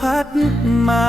พัดมา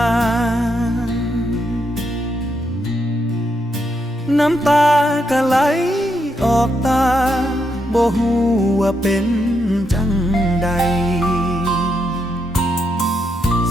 น้ำตาก็ไหลออกตาบ่ฮู้ว่าเป็นจังใด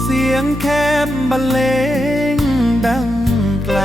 เสียงแคบบรรเลงดังไกล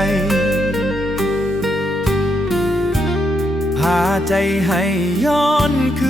พาใจให้ย้อนคืน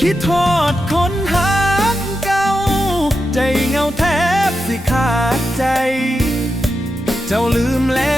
คิดทอดคนหักเก่า ใจเหงาแทบสิขาดใจ เจ้าลืมแล้ว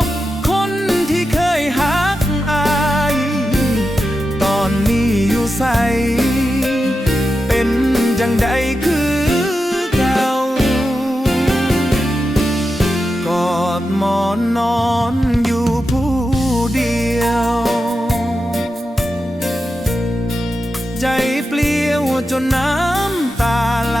จนน้ำตาไหล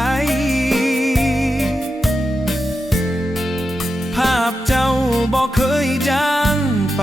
ภาพเจ้าบอกเคยจางไป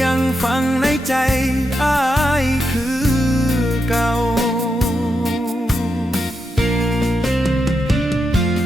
ยังฟังในใจอายคือเก่า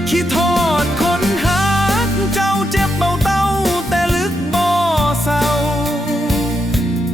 คิดโทษคนหักเจ้าเจ็บเบาเต้าแต่ลึกบ่เศร้า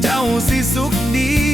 เจ้าสิสุขดี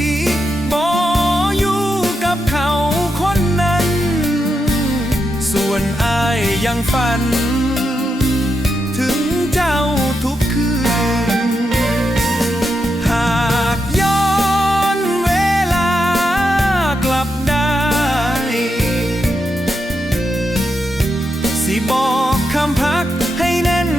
วนอายยังฝัน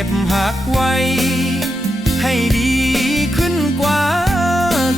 ก็บหักไว้ ให้ดีขึ้นกว่า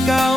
เก่า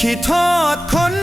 คิดทอดคน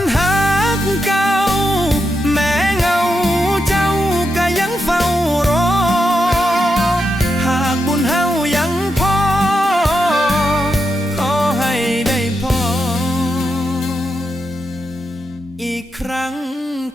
รั้ง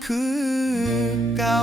คือเก่า